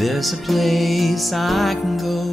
There's a place I can go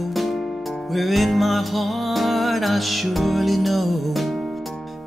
where in my heart I surely know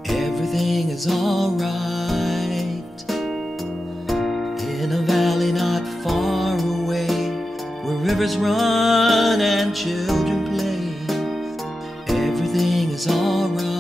everything is alright. In a valley not far away where rivers run and children play, everything is alright.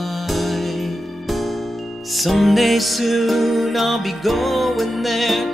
Someday soon I'll be going there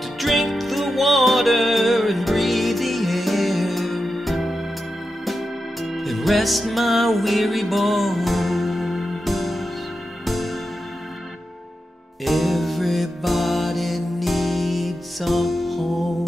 to drink the water and breathe rest my weary bones. Everybody needs a home.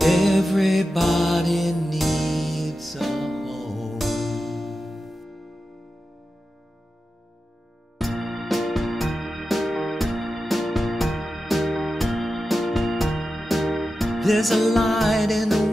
Everybody needs a home. There's a light in the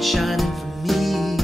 that's shining for me.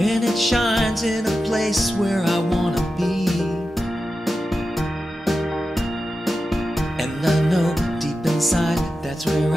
And it shines in a place where I wanna be. And I know deep inside that's where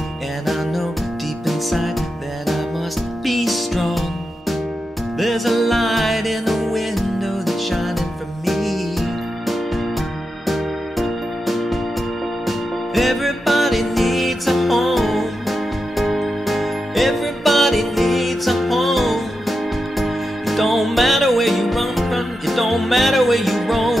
don't matter where you run from, it don't matter where you roam.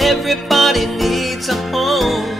Everybody needs a home.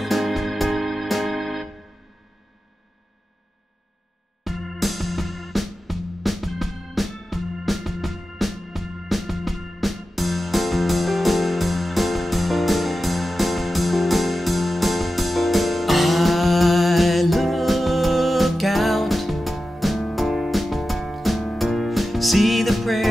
See the prairies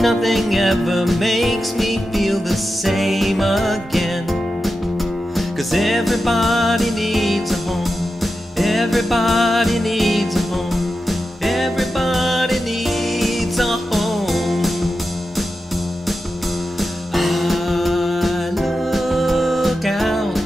Nothing ever makes me feel the same again. Cause everybody needs a home, everybody needs a home, everybody needs a home. I look out,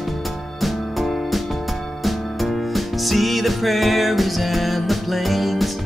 see the prairies and the plains,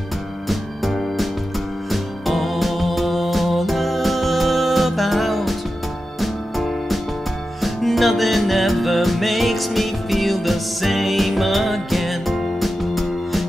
Nothing ever makes me feel the same again.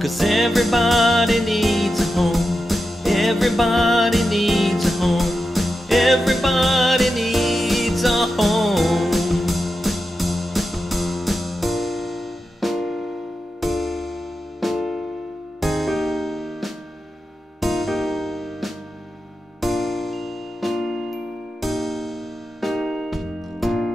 Cause everybody needs a home. Everybody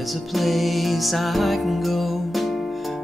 There's a place I can go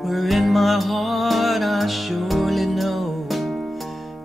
where in my heart I surely know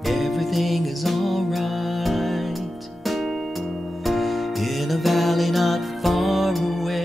everything is alright. In a valley not far away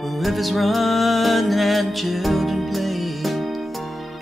where rivers run and children play,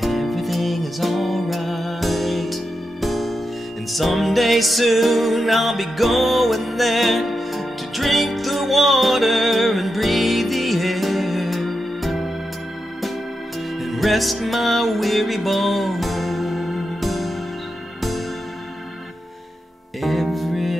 everything is alright. And someday soon I'll be going there to drink the water and breathe rest my weary bones. Everybody